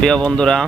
প্রিয় বন্ধুরা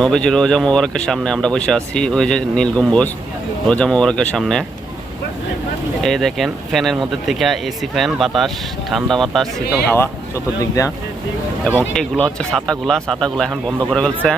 নবীজি রোজা মোবারকের সামনে আমরা বসে আছি, ওই যে নীল গম্বুজ, রোজা মোবারকের সামনে। এই দেখেন, ফ্যানের মধ্যে থেকে এসি ফ্যান, বাতাস, ঠান্ডা বাতাস, শীতল হাওয়া চতুর্দিক দিয়ে। এবং এগুলো হচ্ছে ছাতাগুলা, ছাতাগুলো এখন বন্ধ করে ফেলছে।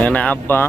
এখানে আব্বা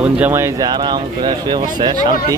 বোন জামাই যে আরাম করে শুয়ে পড়ছে, শান্তি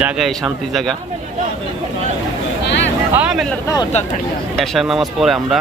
জায়গা এই শান্তি জায়গা। এশার নামাজ পরে আমরা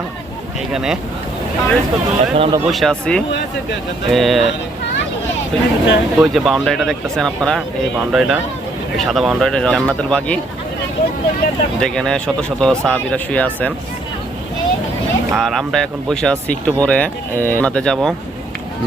এখানে এখন আমরা বসে আছি। ওই যে বাউন্ডারিটা দেখতেছেন আপনারা, এই বাউন্ডারিটা সাদা বাউন্ডারিটা জান্নাতের বাগি। যেখানে শত শত সাহাবিরা শুয়ে আছেন। আর আমরা এখন বসে আছি একটু পরে ওনাতে যাব।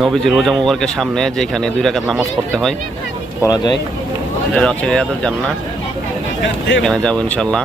নবীজি রোজা মুবারকের সামনে, যেখানে দুই রাকাত নামাজ পড়তে হয়, পড়া যায়। যেটা জান্না এখানে যাব ইনশাল্লাহ।